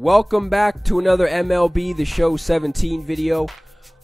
Welcome back to another MLB The Show 17 video.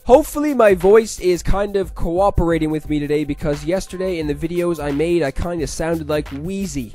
Hopefully my voice is kind of cooperating with me today because yesterday in the videos I made I kind of sounded like wheezy.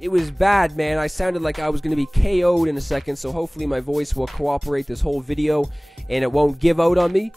It was bad, man. I sounded like I was going to be KO'd in a second, so hopefully my voice will cooperate this whole video and it won't give out on me.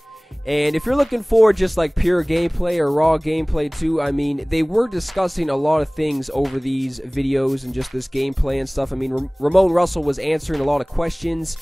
And if you're looking for just like pure gameplay or raw gameplay too, I mean, they were discussing a lot of things over these videos and just this gameplay and stuff. I mean, Ramon Russell was answering a lot of questions,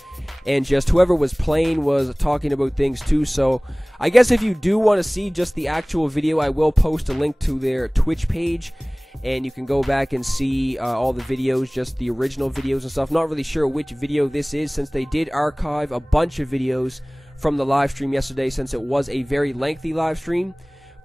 and just whoever was playing was talking about things too. So I guess if you do want to see just the actual video, I will post a link to their Twitch page and you can go back and see uh, all the videos, just the original videos and stuff. Not really sure which video this is since they did archive a bunch of videos from the live stream yesterday since it was a very lengthy live stream.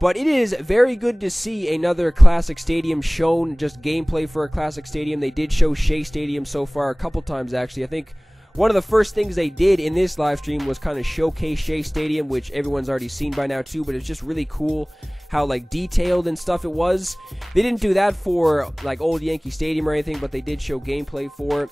But it is very good to see another Classic Stadium shown, just gameplay for a Classic Stadium. They did show Shea Stadium so far a couple times, actually. I think one of the first things they did in this live stream was kind of showcase Shea Stadium, which everyone's already seen by now, too. But it's just really cool how, like, detailed and stuff it was. They didn't do that for, like, Old Yankee Stadium or anything, but they did show gameplay for it.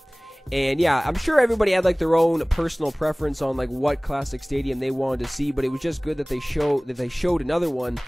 And yeah, I'm sure everybody had like their own personal preference on like what classic stadium they wanted to see, but it was just good that they show that they showed another one.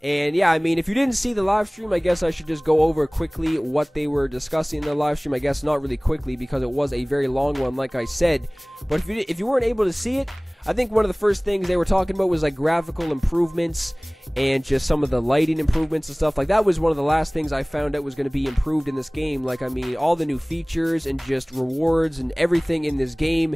And yeah, I mean, if you didn't see the live stream, I guess I should just go over quickly what they were discussing in the live stream. I guess not really quickly because it was a very long one, like I said. But if you if you weren't able to see it, I think one of the first things they were talking about was like graphical improvements and just some of the lighting improvements and stuff. Like that was one of the last things I found out was going to be improved in this game. Like I mean, all the new features and just rewards and everything in this game.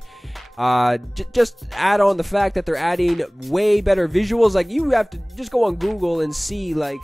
Uh, j- just add on the fact that they're adding way better visuals. Like you have to just go on Google and see like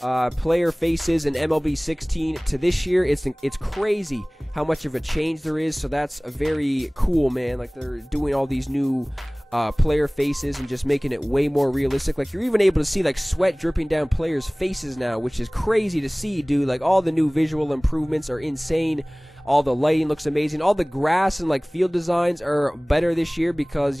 uh, player faces in MLB 16 to this year. It's it's crazy how much of a change there is. So that's a very cool, man. Like they're doing all these new uh, player faces and just making it way more realistic. Like you're even able to see like sweat dripping down players' faces now, which is crazy to see, dude. Like all the new visual improvements are insane. All the lighting looks amazing. All the grass and like field designs are better this year because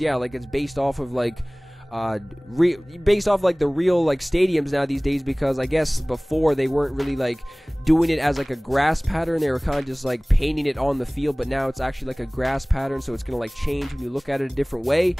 yeah, like it's based off of like uh, re- based off like the real like stadiums now these days because I guess before they weren't really like doing it as like a grass pattern they were kind of just like painting it on the field but now it's actually like a grass pattern so it's gonna like change when you look at it a different way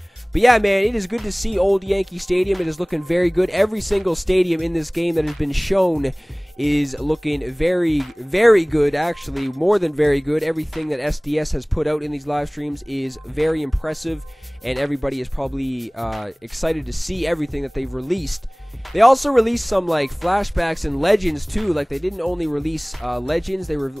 but yeah, man, it is good to see Old Yankee Stadium. It is looking very good. Every single stadium in this game that has been shown is looking very, very good, actually, more than very good. Everything that SDS has put out in these live streams is very impressive, and everybody is probably uh, excited to see everything that they've released. They also released some like flashbacks and legends too. Like they didn't only release uh, legends, they re-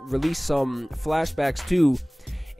released some flashbacks too.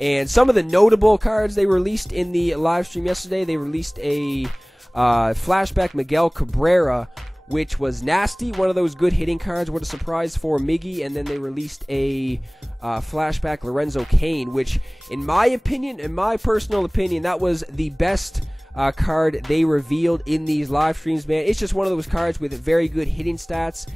And some of the notable cards they released in the live stream yesterday, they released a uh, flashback Miguel Cabrera, which was nasty. One of those good hitting cards. What a surprise for Miggy. And then they released a uh, flashback Lorenzo Cain, which, in my opinion, in my personal opinion, that was the best uh, card they revealed in these live streams, man. It's just one of those cards with very good hitting stats,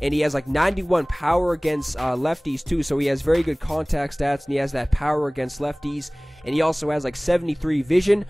and he has like 91 power against uh, lefties too, so he has very good contact stats, and he has that power against lefties, and he also has like 73 vision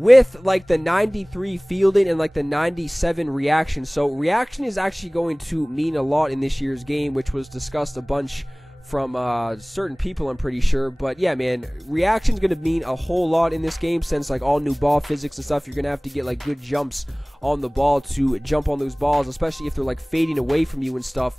with like the 93 fielding and like the 97 reaction. So reaction is actually going to mean a lot in this year's game, which was discussed a bunch from uh, certain people, I'm pretty sure. But yeah, man, reaction's gonna mean a whole lot in this game since like all new ball physics and stuff. You're gonna have to get like good jumps on the ball to jump on those balls, especially if they're like fading away from you and stuff.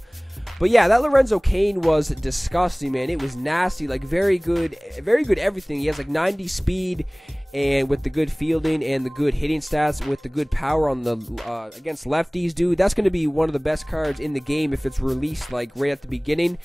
But yeah, that Lorenzo Cain was disgusting, man. It was nasty, like very good, very good everything. He has like 90 speed and with the good fielding and the good hitting stats, with the good power on the uh, against lefties, dude, that's going to be one of the best cards in the game if it's released like right at the beginning.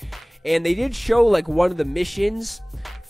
And they did show like one of the missions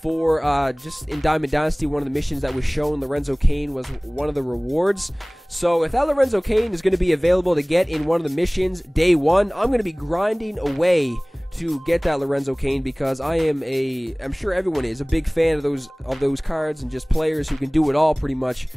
for uh, just in Diamond Dynasty. One of the missions that was shown, Lorenzo Cain was one of the rewards. So if that Lorenzo Cain is going to be available to get in one of the missions day one, I'm going to be grinding away to get that Lorenzo Cain because I am a I'm sure everyone is a big fan of those of those cards and just players who can do it all pretty much.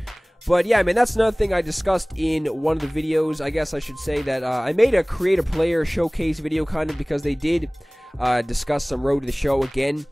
But yeah, I mean, that's another thing I discussed in one of the videos. I guess I should say that uh, I made a create a player showcase video kind of because they did uh, discuss some road to the show again,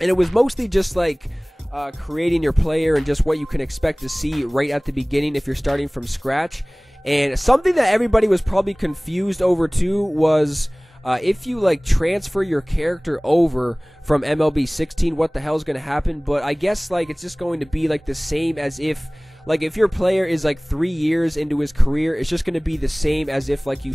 and it was mostly just like. Uh, creating your player and just what you can expect to see right at the beginning if you're starting from scratch. And something that everybody was probably confused over too was uh, if you like transfer your character over from MLB 16, what the hell is going to happen? But I guess like it's just going to be like the same as if like if your player is like three years into his career, it's just going to be the same as if like you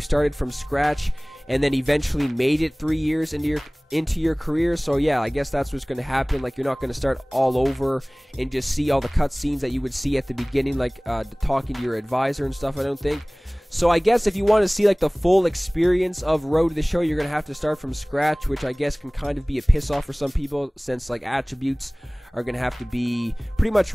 started from scratch and then eventually made it three years into your into your career. So yeah, I guess that's what's going to happen. Like you're not going to start all over and just see all the cutscenes that you would see at the beginning, like uh, talking to your advisor and stuff. I don't think. So I guess if you want to see like the full experience of Road to the Show, you're gonna have to start from scratch, which I guess can kind of be a piss off for some people since like attributes are gonna have to be pretty much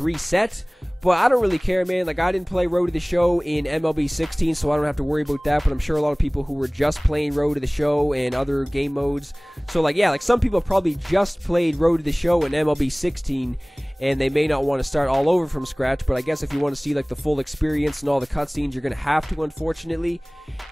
reset. But I don't really care, man. Like I didn't play Road to the Show in MLB 16, so I don't have to worry about that. But I'm sure a lot of people who were just playing Road to the Show and other game modes. So like yeah, like some people probably just played Road to the Show in MLB 16 and they may not want to start all over from scratch. But I guess if you want to see like the full experience and all the cutscenes, you're going to have to, unfortunately.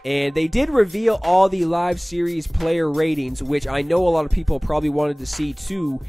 And they did reveal all the live series player ratings, which I know a lot of people probably wanted to see too.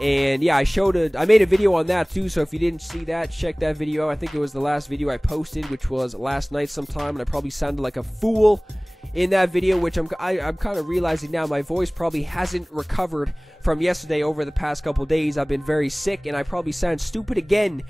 And yeah, I showed a, I made a video on that too. So if you didn't see that, check that video. I think it was the last video I posted, which was last night sometime, and I probably sounded like a fool in that video, which I'm I, am i am kind of realizing now my voice probably hasn't recovered from yesterday over the past couple days. I've been very sick, and I probably sound stupid again.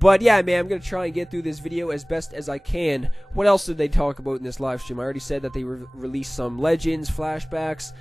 But yeah, man, I'm gonna try and get through this video as best as I can. What else did they talk about in this live stream? I already said that they re released some legends, flashbacks,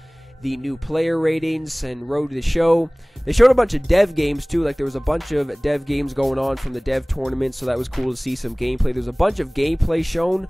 the new player ratings, and road to the show. They showed a bunch of dev games too. Like there was a bunch of dev games going on from the dev tournament, so that was cool to see some gameplay. There's a bunch of gameplay shown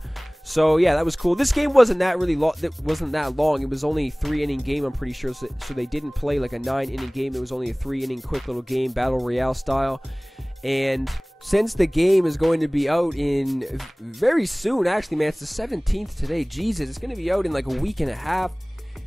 so yeah, that was cool. This game wasn't that really long. It wasn't that long. It was only a three inning game. I'm pretty sure. So, so they didn't play like a nine inning game. It was only a three inning quick little game, battle royale style. And since the game is going to be out in very soon, actually, man, it's the 17th today. Jesus, it's going to be out in like a week and a half.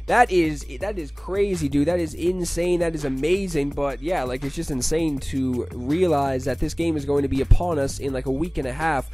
That is that is crazy, dude. That is insane. That is amazing. But yeah, like it's just insane to realize that this game is going to be upon us in like a week and a half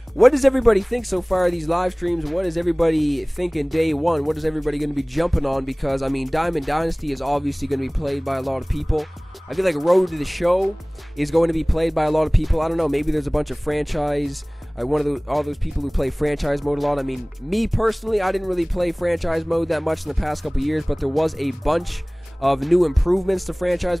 what does everybody think so far of these live streams? What is everybody thinking day one? What is everybody going to be jumping on? Because, I mean, Diamond Dynasty is obviously going to be played by a lot of people. I feel like Road to the Show is going to be played by a lot of people. I don't know. Maybe there's a bunch of franchise. Uh, one of all those people who play franchise mode a lot. I mean, me personally, I didn't really play franchise mode that much in the past couple years, but there was a bunch of new improvements to franchise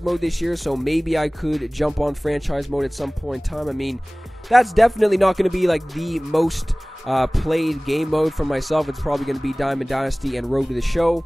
mode this year, so maybe I could jump on franchise mode at some point in time. I mean, that's definitely not going to be like the most uh, played game mode for myself. It's probably going to be Diamond Dynasty and Road to the Show.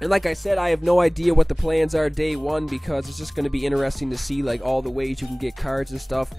And like I said, I have no idea what the plans are day one because it's just going to be interesting to see like all the ways you can get cards and stuff.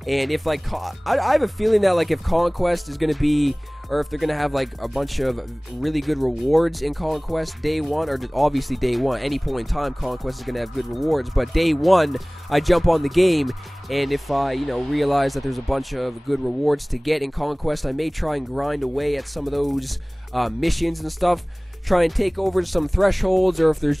And if like I, have a feeling that like if Conquest is going to be or if they're going to have like a bunch of really good rewards in Conquest day one, or obviously day one, any point in time, Conquest is going to have good rewards. But day one, I jump on the game, and if I, you know, realize that there's a bunch of good rewards to get in Conquest, I may try and grind away at some of those uh, missions and stuff. Try and take over some thresholds, or if there's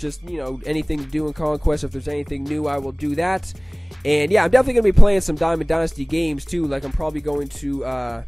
just, you know, anything to do in Conquest, if there's anything new, I will do that. And yeah, I'm definitely to be playing some Diamond Dynasty games too. Like, I'm probably going to. Uh,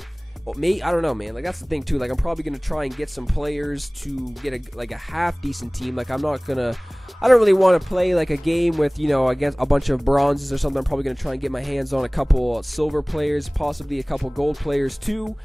Oh, well, me, I don't know, man. Like that's the thing too. Like I'm probably gonna try and get some players to get a like a half decent team. Like I'm not gonna. I don't really want to play like a game with you know against a bunch of bronzes or something. I'm probably gonna try and get my hands on a couple silver players, possibly a couple gold players too.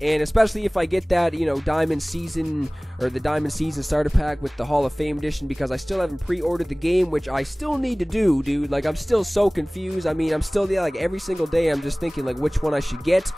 And especially if I get that, you know, Diamond Season or the Diamond Season Starter Pack with the Hall of Fame Edition because I still haven't pre-ordered the game, which I still need to do, dude. Like I'm still so confused. I mean, I'm still yeah, like every single day I'm just thinking like which one I should get.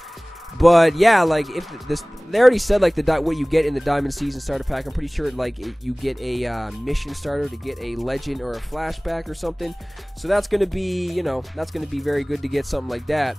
But yeah, like if this, they already said like the what you get in the Diamond Season Starter Pack. I'm pretty sure like it, you get a uh, mission starter to get a legend or a flashback or something. So that's gonna be you know that's gonna be very good to get something like that.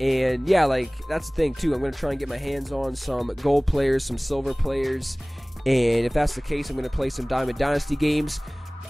And yeah, like that's the thing too. I'm gonna try and get my hands on some gold players, some silver players, and if that's the case, I'm gonna play some Diamond Dynasty games.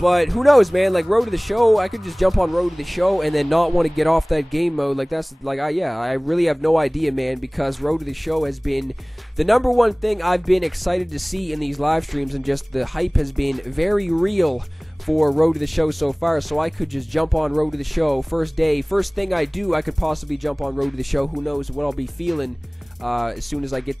But who knows, man? Like Road to the Show, I could just jump on Road to the Show and then not want to get off that game mode. Like that's like I yeah, I really have no idea, man, because Road to the Show has been the number one thing I've been excited to see in these live streams, and just the hype has been very real for Road to the Show so far. So I could just jump on Road to the Show first day, first thing I do, I could possibly jump on Road to the Show. Who knows what I'll be feeling uh, as soon as I get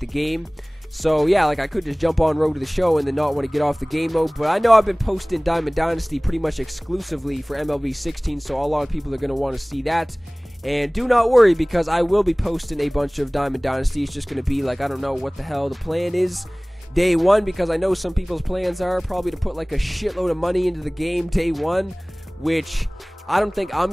the game. So yeah, like I could just jump on road to the show and then not want to get off the game mode. But I know I've been posting Diamond Dynasty pretty much exclusively for MLB 16, so a lot of people are going to want to see that. And do not worry because I will be posting a bunch of Diamond Dynasty. It's just going to be like I don't know what the hell the plan is day one because I know some people's plans are probably to put like a shitload of money into the game day one, which I don't think I'm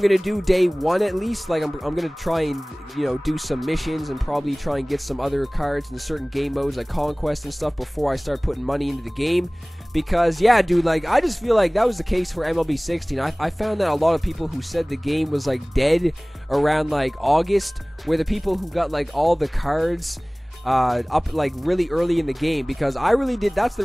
gonna do day one at least. Like I'm, I'm gonna try and you know do some missions and probably try and get some other cards in certain game modes like conquest and stuff before I start putting money into the game. Because yeah, dude, like I just feel like that was the case for MLB 16. I, I found that a lot of people who said the game was like dead around like August were the people who got like all the cards uh, up like really early in the game because I really did. That's the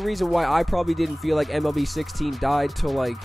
reason why I probably didn't feel like MLB 16 died till like,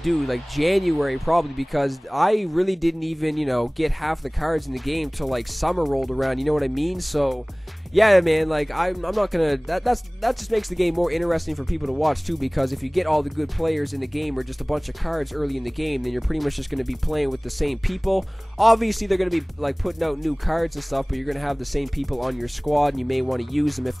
dude, like January probably because I really didn't even you know get half the cards in the game till like summer rolled around. You know what I mean? So yeah, man, like I'm, I'm not gonna. That that's that just makes the game more interesting for people to watch too. Because if you get all the good players in the game or just a bunch of cards early in the game, then you're pretty much just gonna be playing with the same people. Obviously, they're gonna be like putting out new cards and stuff, but you're gonna have the same people on your squad, and you may want to use them if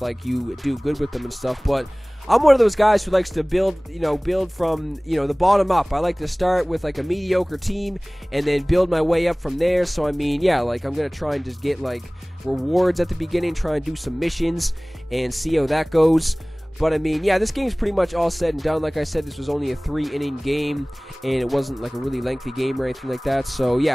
like you do good with them and stuff. But I'm one of those guys who likes to build, you know, build from, you know, the bottom up. I like to start with like a mediocre team and then build my way up from there. So I mean, yeah, like I'm going to try and just get like rewards at the beginning, try and do some missions and see how that goes. But I mean, yeah, this game's pretty much all said and done. Like I said, this was only a three inning game, and it wasn't like a really lengthy game or anything like that. So yeah,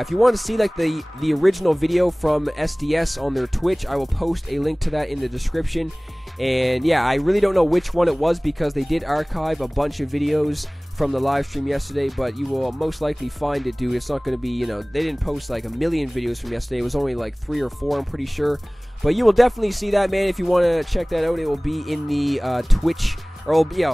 if you want to see like the the original video from SDS on their Twitch, I will post a link to that in the description. And yeah, I really don't know which one it was because they did archive a bunch of videos from the live stream yesterday, but you will most likely find it, dude. It's not going to be, you know, they didn't post like a million videos from yesterday. It was only like three or four, I'm pretty sure. But you will definitely see that, man. If you want to check that out, it will be in the uh, Twitch, or it'll be, yeah,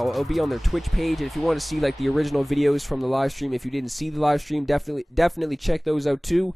it'll be on their Twitch page. And if you want to see like the original videos from the live stream, if you didn't see the live stream, definitely, definitely check those out too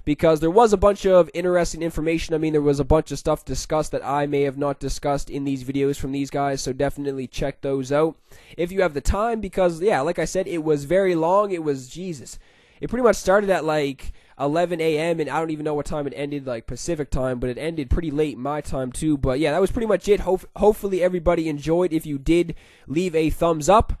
because there was a bunch of interesting information. I mean, there was a bunch of stuff discussed that I may have not discussed in these videos from these guys, so definitely check those out if you have the time because, yeah, like I said, it was very long. It was, Jesus. It pretty much started at like 11 a.m. and I don't even know what time it ended, like Pacific time, but it ended pretty late my time too. But yeah, that was pretty much it. Ho- hopefully everybody enjoyed. If you did, leave a thumbs up.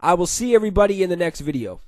I will see everybody in the next video.